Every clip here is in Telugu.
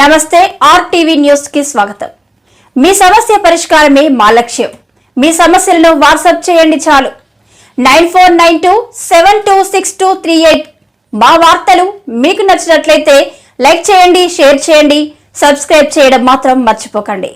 నమస్తే ఆర్టీవీ న్యూస్కి స్వాగతం. మీ సమస్య పరిష్కారమే మా లక్ష్యం. మీ సమస్యలను వాట్సాప్ చేయండి చాలు. Nine four nine two seven two six two three eight మా వార్తలు మీకు నచ్చినట్లయితే లైక్ చేయండి షేర్ చేయండి సబ్స్క్రైబ్ చేయడం మాత్రం మర్చిపోకండి.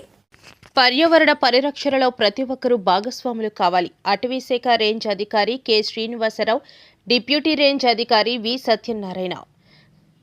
పర్యావరణ పరిరక్షణలో ప్రతి ఒక్కరూ భాగస్వాములు కావాలి. అటవీశాఖ రేంజ్ అధికారి కె శ్రీనివాసరావు డిప్యూటీ రేంజ్ అధికారి వి సత్యనారాయణ.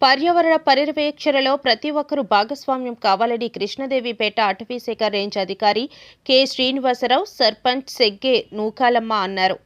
పర్యావరణ పర్యవేక్షణలో ప్రతి ఒక్కరూ భాగస్వామ్యం కావాలని కృష్ణదేవిపేట అటవీశాఖ రేంజ్ అధికారి కె. శ్రీనివాసరావు సర్పంచ్ సెగ్గే నూకాలమ్మ అన్నారు.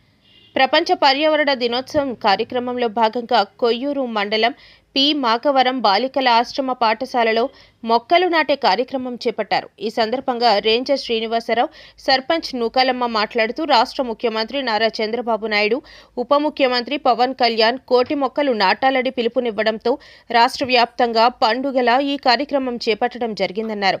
ప్రపంచ పర్యావరణ దినోత్సవం కార్యక్రమంలో భాగంగా కొయ్యూరు మండలం పి. మాకవరం బాలికల ఆశ్రమ పాఠశాలలో మొక్కలు నాటే కార్యక్రమం చేపట్టారు. ఈ సందర్భంగా రేంజర్ శ్రీనివాసరావు సర్పంచ్ నూకాలమ్మ మాట్లాడుతూ రాష్ట్ర ముఖ్యమంత్రి నారా చంద్రబాబు నాయుడు ఉప ముఖ్యమంత్రి పవన్ కళ్యాణ్ కోటి మొక్కలు నాటాలని పిలుపునివ్వడంతో రాష్ట్ర వ్యాప్తంగా పండుగల ఈ కార్యక్రమం చేపట్టడం జరిగిందన్నారు.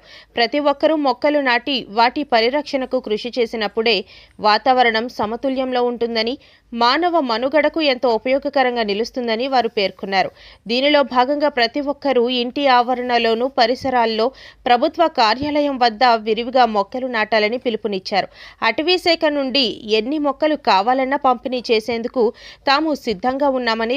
ప్రతి ఒక్కరూ మొక్కలు నాటి వాటి పరిరక్షణకు కృషి చేసినప్పుడే వాతావరణం సమతుల్యంలో ఉంటుందని మానవ మనుగడకు ఎంతో ఉపయోగకరంగా నిలుస్తుందని వారు పేర్కొన్నారు. దీనిలో భాగంగా ప్రతి ఒక్కరూ ఇంటి ఆవరణలోనూ పరిసరాల్లో ప్రభుత్వ కార్యాలయం వద్ద విరివిగా మొక్కలు నాటాలని పిలుపునిచ్చారు. అటవీ శాఖ నుండి ఎన్ని మొక్కలు కావాలన్నా పంపిణీ చేసేందుకు తాము సిద్ధంగా ఉన్నామని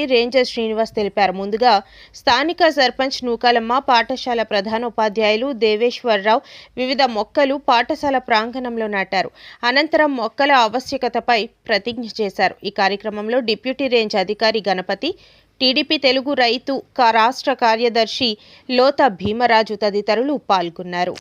రేంజర్ శ్రీనివాస్ తెలిపారు. ముందుగా స్థానిక సర్పంచ్ నూకాలమ్మ పాఠశాల ప్రధానోపాధ్యాయులు దేవేశ్వరరావు వివిధ మొక్కలు పాఠశాల ప్రాంగణంలో నాటారు. అనంతరం మొక్కల ఆవశ్యకతపై ప్రతిజ్ఞ చేశారు. ఈ కార్యక్రమంలో డిప్యూటీ రేంజ్ అధికారి గణపతి టీడీపీ తెలుగు రైతు రాష్ట్ర కార్యదర్శి లోత భీమరాజు తదితరులు పాల్గొన్నారు.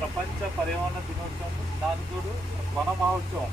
ప్రపంచ పర్యావరణ దినోత్సవం దాని తోడు వన మహోత్సవం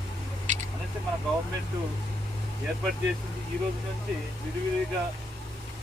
అనేసి మన గవర్నమెంట్ ఏర్పాటు చేసింది ఈ రోజు నుంచి విడివిడిగా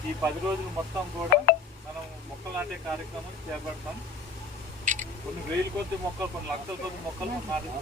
ఈ పది రోజులు మొత్తం కూడా మనం మొక్కలు నాటే కార్యక్రమం చేపడతాం. కొన్ని వేల కొద్ది మొక్కలు కొన్ని లక్షల కొద్ది మొక్కలు మనం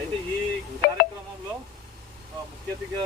అయితే ఈ కార్యక్రమంలో ముఖ్య అతిథిగా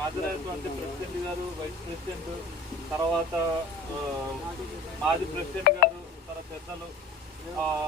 హాజరైనటువంటి ప్రెసిడెంట్ గారు వైస్ ప్రెసిడెంట్ తర్వాత మాజీ ప్రెసిడెంట్ గారు తర్వాత పెద్దలు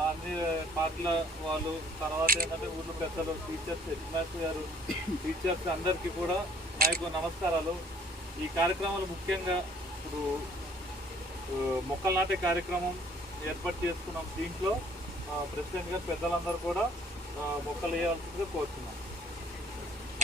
అన్ని పార్టీల వాళ్ళు తర్వాత ఏంటంటే ఊళ్ళో పెద్దలు టీచర్స్ హెడ్మాస్టర్ గారు టీచర్స్ అందరికీ కూడా నా యొక్క నమస్కారాలు. ఈ కార్యక్రమాలు ముఖ్యంగా ఇప్పుడు మొక్కలు నాటే కార్యక్రమం ఏర్పాటు చేసుకున్నాం దీంట్లో. ప్రెసిడెంట్ గారు పెద్దలందరూ కూడా మొక్కలు వేయాల్సిందిగా కోరుతున్నాం.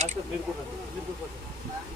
సార్ మీరు కూడా మీరు కూడా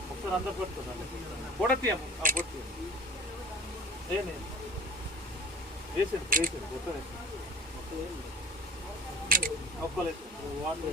ఒకసారి అందరు పట్టుకోండి కూడా తీయము ఆ, కూడా తీయము ఏనే వేసేది మొత్తం మొక్కలు వేసాను వాటర్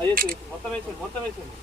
వేసి వేసి మొత్తం వేసేది మొత్తం వేసేది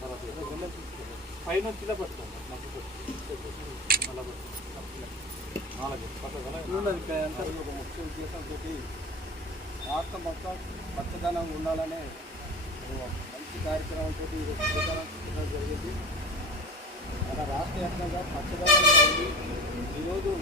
పైన కిలో పట్టుకోండి మధ్య పట్టుకోండి. ఒక ముఖ్య ఉద్దేశంతో రాష్ట్రం మొత్తం పచ్చదనం ఉండాలనే మంచి కార్యక్రమంతో ఈరోజు జరిగింది మన రాష్ట్ర వ్యాప్తంగా పచ్చదనం ఉంది ఈరోజు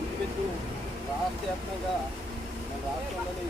ఇంటిపెట్టు రాష్ట్ర వ్యాప్తంగా మన రాష్ట్రంలోని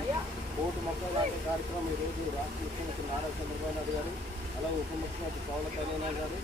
కోటి మొక్కలు నాటే కార్యక్రమం ఈరోజు రాష్ట్ర ముఖ్యమంత్రి నారా చంద్రబాబు నాయుడు గారు అలాగే ఉప ముఖ్యమంత్రి పవన్ కళ్యాణ్ గారు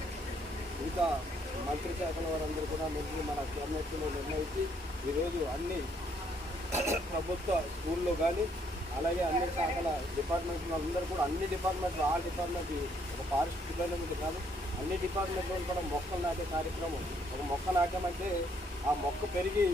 ఇంకా మంత్రి శాఖల వారందరూ కూడా మంత్రి మన క్యాబినెట్లో నిర్ణయించి ఈరోజు అన్ని ప్రభుత్వ స్కూల్లో కానీ అలాగే అన్ని శాఖల డిపార్ట్మెంట్ అందరూ కూడా అన్ని డిపార్ట్మెంట్లు ఆ డిపార్ట్మెంట్ ఒక ఫారెస్ట్ డిపార్ట్మెంట్ కాదు అన్ని డిపార్ట్మెంట్లో కూడా మొక్కలు నాటే కార్యక్రమం ఒక మొక్క నాటామంటే ఆ మొక్క పెరిగి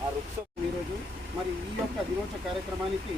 ఆ వృక్షం ఈరోజు మరి ఈ యొక్క దినోత్సవ కార్యక్రమానికి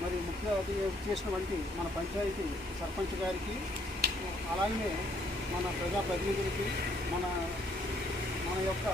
మరి ముఖ్య అతిథి చేసినటువంటి మన పంచాయతీ సర్పంచ్ గారికి అలాగే మన ప్రజాప్రతినిధులకి మన మన యొక్క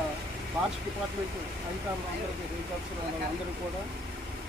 ఫారెస్ట్ డిపార్ట్మెంట్ అధికారులు అందరికీ రేంజ్ అందరూ కూడా.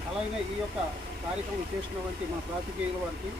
అలాగే ఈ యొక్క కార్యక్రమం చేసినటువంటి మన పాత్రికేయుల వారికి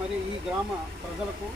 మరి ఈ గ్రామ ప్రజలకు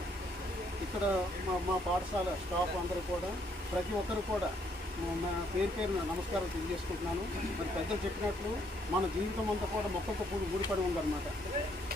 ఇక్కడ మా మా పాఠశాల స్టాఫ్ అందరూ కూడా ప్రతి ఒక్కరు కూడా నా పేరు పేరున నమస్కారం తెలియజేసుకుంటున్నాను. మరి పెద్దలు చెప్పినట్లు మన జీవితం అంతా కూడా మొక్కతో పూడి ఊడిపడి ఉందన్నమాట.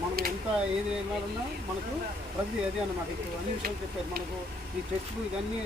మనం ఎంత ఏది వెళ్ళాలన్నా మనకు ప్రతి అదే అన్నమాట. ఇప్పుడు అన్ని విషయాలు చెప్పారు. మనకు ఈ చెట్లు ఇవన్నీ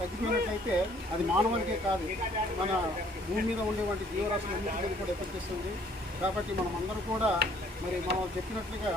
తగ్గిపోయినట్లయితే అది మానవునికే కాదు. మన భూమి మీద ఉండేటువంటి జీవరాశులు అన్నిటి కూడా ఎఫెక్ట్ చేస్తుంది. కాబట్టి మనం అందరూ కూడా మరి మనం చెప్పినట్లుగా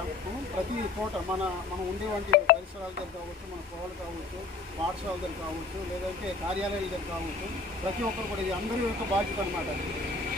ప్రతి చోట మన మనం ఉండేవంటి పరిసరాల దగ్గర కావచ్చు మన పొలాలు కావచ్చు పాఠశాల దగ్గర కావచ్చు లేదంటే కార్యాలయాల దగ్గర కావచ్చు ప్రతి ఒక్కరు కూడా ఇది అందరి యొక్క బాధ్యత అనమాట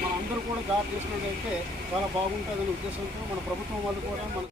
మన అందరూ కూడా జాగ్రత్త చేసినట్టయితే చాలా బాగుంటుందనే ఉద్దేశంతో మన ప్రభుత్వం వాళ్ళు కూడా మన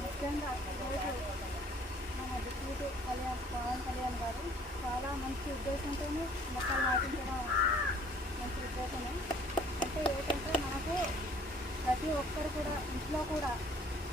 ముఖ్యంగా ఈరోజు మన డిప్యూటీ కళ్యాణ్ పవన్ కళ్యాణ్ గారు చాలా మంచి ఉద్దేశంతోనే మొక్కలు నాటించడం మంచి ఉద్దేశమే. అంటే ఏంటంటే మనకు ప్రతి ఒక్కరు కూడా ఇంట్లో కూడా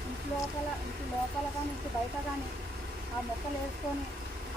ఇంటి లోపల ఇంటి లోపల కానీ ఇంటి బయట కానీ ఆ మొక్కలు వేసుకొని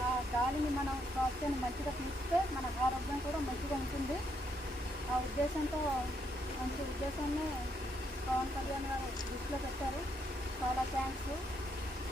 ఆ గాలిని మనం శ్వాసని మంచిగా తీస్తే మన ఆరోగ్యం కూడా మంచిగా ఉంటుంది. ఆ ఉద్దేశంతో మంచి ఉద్దేశాన్ని పవన్ కళ్యాణ్ గారు దృష్టిలో పెట్టారు. చాలా థ్యాంక్స్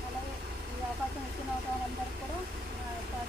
అలాగే ఈ అవకాశం ఇచ్చిన వాళ్ళందరికీ కూడా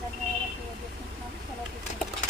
ధన్యవాదాలు తెలియజేసుకుంటున్నాను సెలవు తీసుకుంటున్నాను.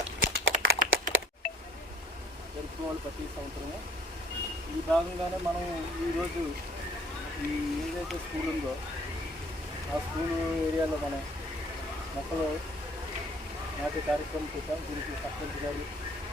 జరుపుకోవాలి ప్రతి సంవత్సరము. ఈ భాగంగానే మనం ఈరోజు ఈ ఏదైతే స్కూల్ ఉందో ఆ స్కూల్ ఏరియాలో మనం మొక్కలు నాటి కార్యక్రమం పెట్టాం దీనికి సర్పంచ్ గారు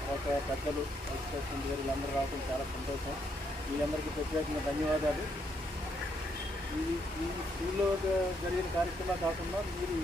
తర్వాత పెద్దలు వైస్ ప్రెసిడెంట్ గారు వీళ్ళందరూ రావడం చాలా సంతోషం. వీళ్ళందరికీ ప్రత్యేకంగా ధన్యవాదాలు. ఈ ఈ స్కూల్లో జరిగిన కార్యక్రమాలు కాకుండా మీరు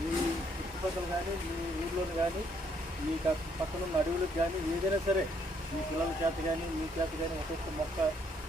మీ చుట్టుపక్కల కానీ మీ ఊర్లోని కానీ మీ పక్కన ఉన్న అడవులకు కానీ ఏదైనా సరే మీ పిల్లల చేత కానీ మీ చేత కానీ ఒక్కొక్క మొక్క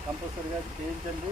కంపల్సరీగా చేయించండి.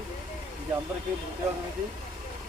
ఇది అందరికీ ఉద్యోగం ఇది.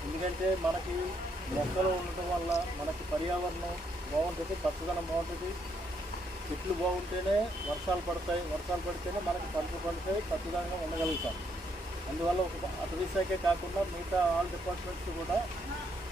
ఎందుకంటే మనకి మొక్కలు ఉండటం వల్ల మనకి పర్యావరణం బాగుంటుంది పచ్చదనం బాగుంటుంది. చెట్లు బాగుంటేనే వర్షాలు పడతాయి. వర్షాలు పడితేనే మనకి పంటలు పండుతాయి పచ్చదనంగా ఉండగలుగుతాం. అందువల్ల ఒక అటవీ శాఖే కాకుండా మిగతా ఆల్ డిపార్ట్మెంట్స్ కూడా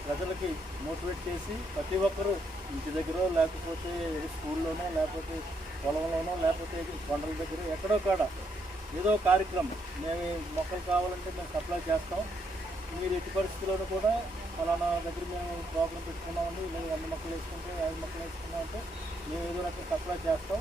ప్రజలకి మోటివేట్ చేసి ప్రతి ఒక్కరూ ఇంటి దగ్గర లేకపోతే స్కూల్లోనో లేకపోతే పొలంలోనో లేకపోతే కొండల దగ్గర ఎక్కడో కాడ ఏదో కార్యక్రమం. మేము మొక్కలు కావాలంటే మేము సప్లై చేస్తాం. మీరు ఎట్టి పరిస్థితుల్లోనూ కూడా ఫలానా దగ్గర మేము ప్రోగ్రాం పెట్టుకున్నామండి. లేదా వంద మొక్కలు వేసుకుంటే ఐదు మొక్కలు వేసుకున్నామంటే మేము ఏదో రకంగా సప్లై చేస్తాం.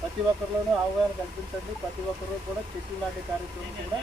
ప్రతి ఒక్కరిలోనూ అవగాహన కల్పించండి. ప్రతి ఒక్కరు కూడా చెట్లు నాటే కార్యక్రమం కూడా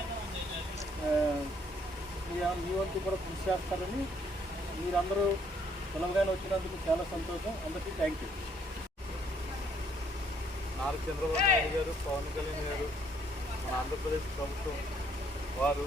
మీ మీ వంతు కూడా కృషి చేస్తారని మీరందరూ సులభంగానే వచ్చినందుకు చాలా సంతోషం. అందరికీ థ్యాంక్ యూ నారా చంద్రబాబు నాయుడు గారు పవన్ కళ్యాణ్ గారు మన ఆంధ్రప్రదేశ్ ప్రభుత్వం వారు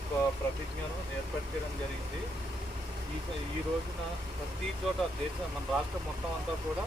ఒక ప్రతిజ్ఞను ఏర్పరచడం జరిగింది. ఈ ఈ రోజున ప్రతి చోట దేశం మన రాష్ట్రం మొత్తం అంతా కూడా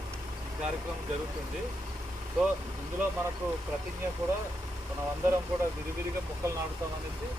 ఈ కార్యక్రమం జరుగుతుంది. సో ఇందులో మనకు ప్రతిజ్ఞ కూడా మనం అందరం కూడా విరివిరిగా మొక్కలు నాటుతామనేసి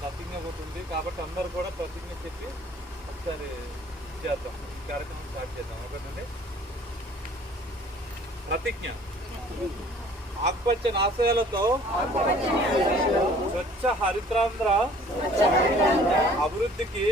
ప్రతిజ్ఞ ఉంటుంది కాబట్టి అందరూ కూడా ప్రతిజ్ఞ చెప్పి ఒకసారి చేద్దాం. ఈ కార్యక్రమం స్టార్ట్ చేద్దాం. ఒకటండి ప్రతిజ్ఞ. ఆకుపచ్చని ఆశయాలతో స్వచ్ఛ హరిత్రాంధ్ర అభివృద్ధికి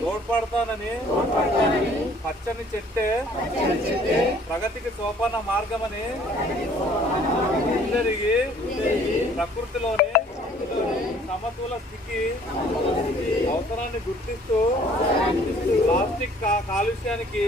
తోడ్పడతానని పచ్చని చెట్టే ప్రగతికి సోపాన మార్గమని తిరిగి ప్రకృతిలోని సమతుల స్థితి అవసరాన్ని గుర్తిస్తూ ప్లాస్టిక్ కాలుష్యానికి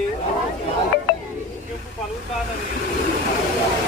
పలుకుతానని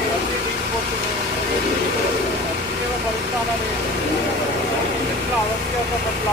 ప్రతి పలుకుతానని చెట్ల ఆవశ్యకత పట్ల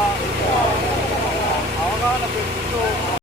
అవగాహన పెంచుతూ